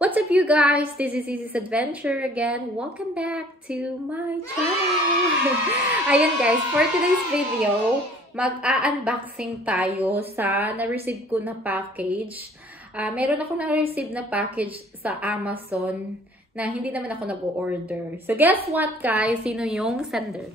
What's up you guys? This is Easy's Adventure again. Welcome back to my channel. Ayun guys, for today's video, mag-a-unboxing tayo sa na-receive ko na package. Uh, meron ako na-receive na package sa Amazon na hindi naman ako nag-order. So guess what guys? Sino yung sender?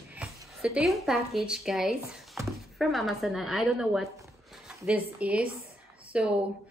So ito yung package guys from Amazon. I don't know what this is. So,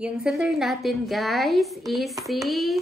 yung sender natin, guys, is si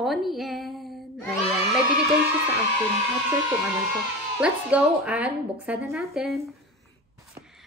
Honey N. Ayan. May binigay siya sa akin. Not sure kung ano to. Let's go and buksan na natin.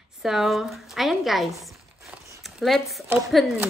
So, ayan guys. Let's open.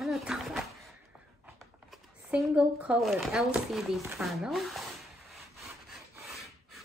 Ano to? Single color LCD panel.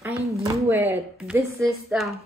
I knew it. This is the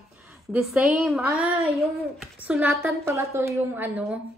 the same. Ah, yung sulatan pala to yung ano.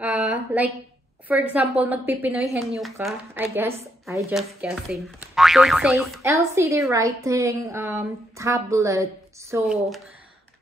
Uh, like, for example, magpipinoy henyo ka. I guess, I just guessing. So, it says LCD writing um, tablet. So,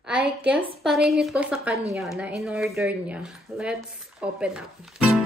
I guess pareho to sa kanya na in-order niya. Let's open up.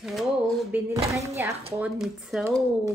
So, binilahan niya ako nito,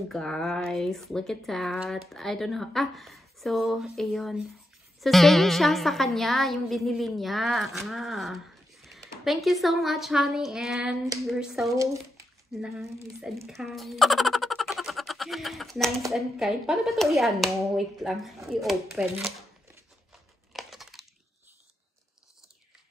guys. Look at that. I don't know. Ah, so, ayun. So, same siya sa kanya, yung binili niya. Ah. Thank you so much, honey, and you're so nice and kind. nice and kind. Paano ba ito i-ano? Wait lang. I-open.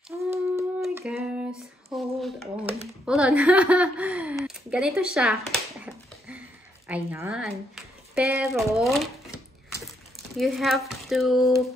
Oh my gosh. Hold on. Hold on. Ganito siya. Ayan. Pero, you have to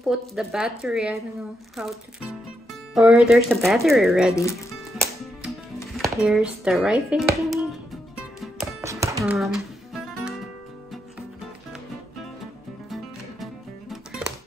put the battery. I don't know how to... Or there's a battery ready. Here's the writing thingy. Um,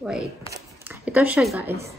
wait. Ito siya, guys.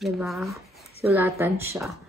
Diba? Sulatan siya.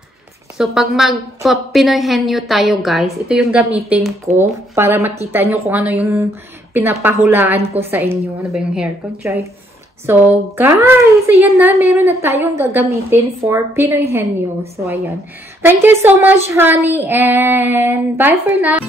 So, pag mag-Pinoy henyo tayo, guys, ito yung gamitin ko para makita nyo kung ano yung pinapahulaan ko sa inyo. Ano ba yung hair control? So, guys, ayan na. Meron na tayong gagamitin for Pinoy henyo. So, ayan. Thank you so much, honey. And bye for now.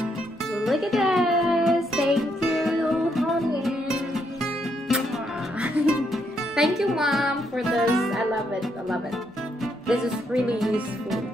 Look at this. Thank you, honey. Thank you, mom, for this. I love it. I love it. This is really useful.